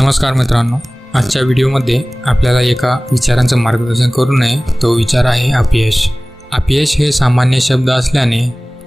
नमस्कार मित्रांनो. आजच्या व्हिडिओमध्ये आपल्याला एका विचारांचं मार्गदर्शन करू नये. तो विचार आहे अपयश. अपयश हे सामान्य शब्द असल्याने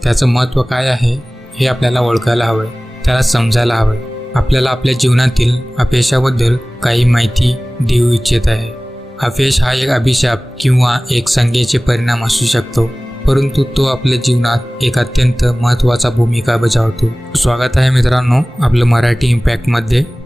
त्याचं महत्त्व काय आहे हे आपल्याला ओळखायला हवं त्याला समजायला हवं आपल्याला आपल्या जीवनातील अपयशाबद्दल काही माहिती देऊ इच्छित आहे. अपयश हा एक अभिशाप किंवा एक संज्ञेचे परिणाम असू शकतो परंतु तो आपल्या जीवनात एक अत्यंत महत्त्वाचा भूमिका बजावतो. स्वागत आहे मित्रांनो आपलं मराठी इम्पॅक्टमध्ये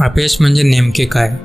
अपयश म्हणजे नेमके काय?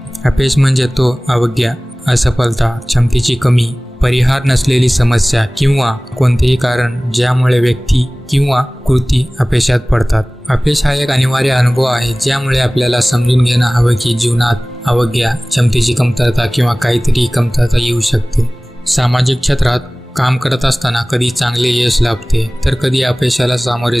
अपयश म्हणजे तो अवज्ञा असफलता क्षमतेची कमी परिहार नसलेली समस्या किंवा कोणतेही कारण ज्यामुळे व्यक्ती किंवा कृती अपयशात पडतात. अपयश हा एक अनिवार्य अनुभव आहे ज्यामुळे आपल्याला समजून घेणं हवं की जीवनात अवज्ञा क्षमतेची कमतरता किंवा काहीतरी कमतरता येऊ शकते. सामाजिक क्षेत्रात काम करत असताना कधी चांगले यश लाभते तर कधी अपयशाला सामोरे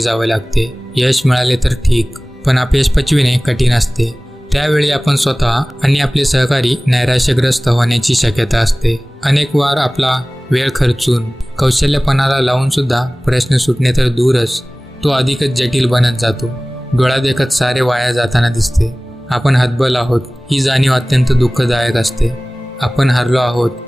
जावे लागते. यश मिळाले तर ठीक. पण अपयश पचविणे कठीण असते. त्यावेळी आपण स्वतः आणि आपले सहकारी नैराश्यग्रस्त होण्याची शक्यता असते. अनेक वार आपला वेळ खर्चून कौशल्यपणाला लावून सुद्धा प्रश्न सुटणे तर दूरच तो अधिकच जटिल बनत जातो. डोळा देखत सारे वाया जाताना दिसते. आपण हतबल आहोत ही जाणीव अत्यंत दुःखदायक असते. आपण हरलो आहोत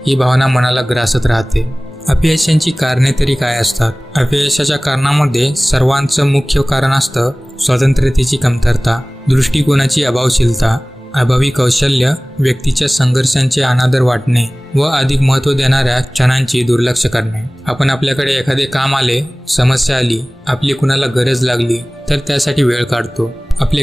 ही भावना मनाला ग्रासत राहते. अपयशांची कारणे तरी काय असतात? अपयशाच्या कारणामध्ये सर्वांचं मुख्य कारण असतं स्वातंत्र्यतेची कमतरता दृष्टिकोनाची अभावशीलता अभावी कौशल्य व्यक्तीच्या संघर्षांचे अनादर वाटणे व अधिक महत्त्व देणाऱ्या क्षणांची दुर्लक्ष करणे. आपण आपल्याकडे एखादे काम आले समस्या आली आपली कुणाला गरज लागली तर त्यासाठी वेळ काढतो. आपले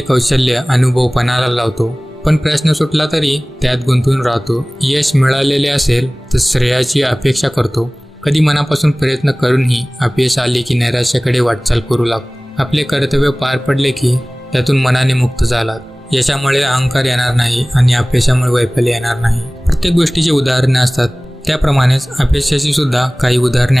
कौशल्य अनुभव पणाला लावतो. पण प्रश्न सुटला तरी त्यात गुंतून राहतो. यश मिळालेले असेल तर श्रेयाची अपेक्षा करतो. कधी मनापासून प्रयत्न करूनही अपयश आले की नैराश्याकडे वाटचाल करू लागतो. आपले कर्तव्य पार पडले की त्यातून मनाने मुक्त झालात यशामुळे अहंकार येणार नाही आणि अपयशामुळे वैफल्य येणार नाही. प्रत्येक गोष्टीची उदाहरणे असतात. त्याप्रमाणेच अपयशाची सुद्धा काही उदाहरणे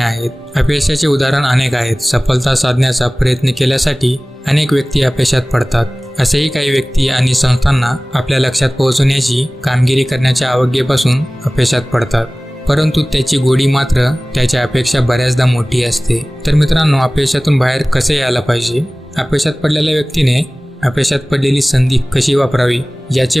आहेत. अपयशाचे उदाहरण अनेक आहेत. सफलता साधण्याचा प्रयत्न केल्यासाठी अनेक व्यक्ती अपयशात पडतात. असेही काही व्यक्ती आणि संस्थांना आपल्या लक्षात पोहोचवण्याची कामगिरी करण्याच्या अवज्ञेपासून अपयशात पडतात. परंतु त्याची गोडी मात्र त्याच्या अपेक्षा बऱ्याचदा मोठी असते. तर मित्रांनो अपयशातून बाहेर कसे यायला पाहिजे? अपयशात पडलेल्या व्यक्तीने अपयशात पडलेली संधी कशी वापरावी? याचे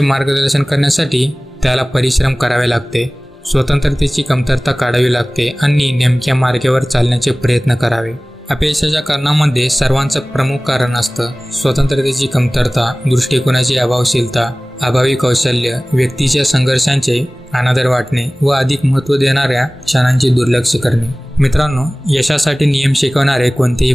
मार्गदर्शन करण्यासाठी त्याला परिश्रम करावे लागते. स्वतंत्रतेची कमतरता काढावी लागते आणि नेमक्या मार्गावर चालण्याचे प्रयत्न करावे. अपयशाच्या कारणामध्ये सर्वांचं प्रमुख कारण असतं स्वतंत्रतेची कमतरता दृष्टिकोनाची अभावशीलता अभावी कौशल्य व्यक्तीच्या संघर्षांचे अनादर वाटणे व अधिक महत्त्व देणाऱ्या क्षणांचे दुर्लक्ष करणे. मित्रांनो यशासाठी नियम शिकवणारे कोणतेही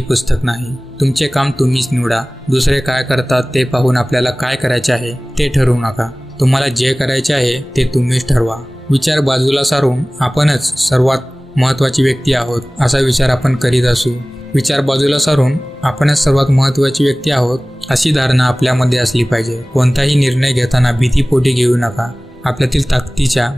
पुस्तक नाही. तुमचे काम तुम्हीच निवडा. दुसरे काय करतात ते पाहून आपल्याला काय करायचे आहे ते ठरवू नका. तुम्हाला जे करायचे आहे ते तुम्हीच ठरवा. विचार बाजूला सारून आपणच सर्वात महत्त्वाची व्यक्ती आहोत असा विचार आपण करीत असू. विचार बाजूला सारून आपणच सर्वात महत्त्वाची व्यक्ती आहोत अशी धारणा आपल्यामध्ये असली पाहिजे. कोणताही निर्णय घेताना भीतीपोटी घेऊ नका. आपल्यातील ताकदीच्या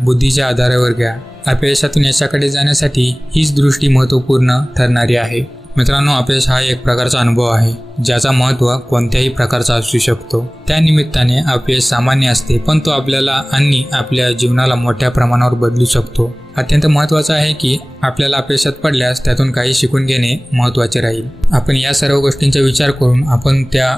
बुद्धीच्या आधारावर घ्या. अपयशातून यशाकडे जाण्यासाठी हीच दृष्टी महत्त्वपूर्ण ठरणारी आहे. मित्रांनो अपयश हा एक प्रकारचा अनुभव आहे ज्याचा महत्त्व कोणत्याही प्रकारचा असू शकतो. त्या निमित्ताने अपयश सामान्य असते पण तो आपल्याला आणि आपल्या जीवनाला मोठ्या प्रमाणावर बदलू शकतो. अत्यंत महत्त्वाचं आहे की आपल्याला अपयशात पडल्यास त्यातून काही शिकून घेणे महत्त्वाचे राहील. आपण या सर्व गोष्टींचा विचार करून आपण त्या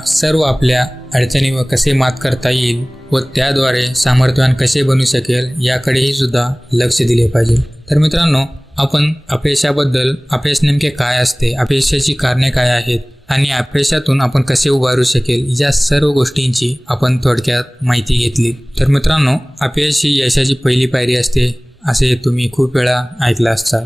सर्व आपल्या अडचणीवर कसे मात करता येईल व त्याद्वारे सामर्थ्यवान कसे बनू शकेल याकडेही सुद्धा लक्ष दिले पाहिजे. तर मित्रांनो आपण अपयशाबद्दल अपयश नेमके काय असते अपयशाची कारणे काय आहेत आणि अपयशातून आपण कसे उभारू शकेल या सर्व गोष्टींची आपण थोडक्यात माहिती घेतली. तर मित्रांनो अपयश ही यशाची पहिली पायरी असते असे तुम्ही खूप वेळा ऐकलं असता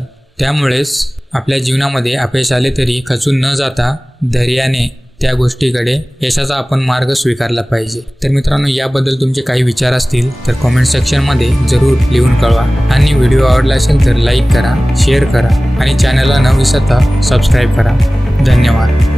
त्यामुळेच आपल्या जीवनामध्ये अपयश आले तरी खचून न जाता धैर्याने त्या गोष्टीकडे यशाचा आपण मार्ग स्वीकारला पाहिजे. तर मित्रांनो याबद्दल तुमचे काही विचार असतील तर कमेंट सेक्शनमध्ये जरूर लिहून कळवा. आणि व्हिडिओ आवडला असेल तर लाईक करा शेअर करा आणि चॅनलला न विसरता सबस्क्राईब करा. धन्यवाद.